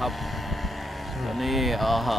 ครับตอนนี้เอ่อ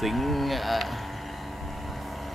สิงห์เอ่อ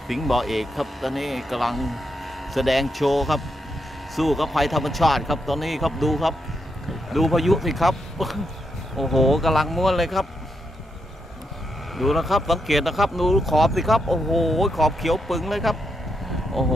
สิงห์บ่อเอกครับ ตอนนี้กำลังแสดงโชว์ครับ สู้กับภัยธรรมชาติครับ ตอนนี้ครับดูครับ ดูพายุสิครับ โอ้โหกำลังม้วนเลยครับ ดูนะครับสังเกตนะครับ ดูขอบสิครับ โอ้โหขอบเขียวปึงเลยครับ โอ้โห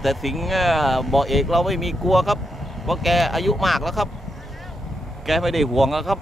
แต่สิงห์เอ่อบ่อเอกเราไม่มีกลัวครับเพราะแกอายุมากแล้วครับ แกไม่ได้ห่วงแล้วครับ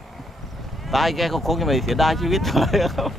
ตายแกก็คงจะไม่เสียดายชีวิตเท่าไหร่ครับ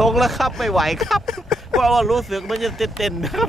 ลงแล้วครับไม่ไหวครับเพราะว่ารู้สึกมันจะเต้นๆครับ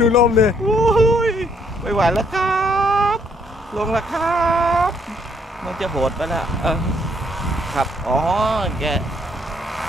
ดูลมเลยโอ้ยไม่ไหวแล้วครับ ลงแล้วครับ มันจะโหดไปแล้วเออครับ อ๋อ แก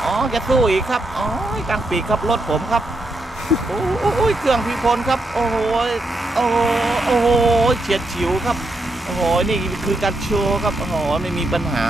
อ๋อ แกสู้อีกครับ อ๋อกลางปีกครับรถผมครับ โอ้ยเครื่องพิพลครับ โอ้โหโอ้โหโอ้โหเฉียดฉิวครับ โอ้โหนี่คือการโชว์ครับ โอ้โหไม่มีปัญหา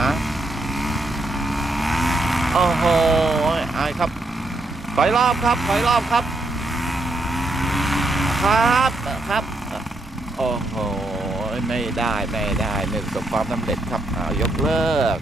โอ้โหอายครับถอยรอบครับถอยรอบครับ ครับครับโอ้โหไม่ได้ไม่ได้ไม่ประสบความสำเร็จครับเอายกเลิก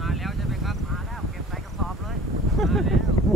มาแล้วใช่ไหมครับ มาแล้วเก็บใส่กระสอบเลย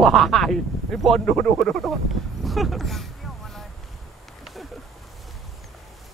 ววายนิพนธ์ดูดูดูดูเที่ยวมาเลย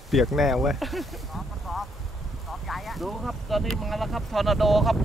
เปียกแน่เว้ยสอบกระสอบกระสอบใหญ่อะดูครับ ตอนนี้มาแล้วครับทอร์นาโดครับ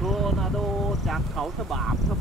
ทอร์นาโดจากเขาสบาบครับ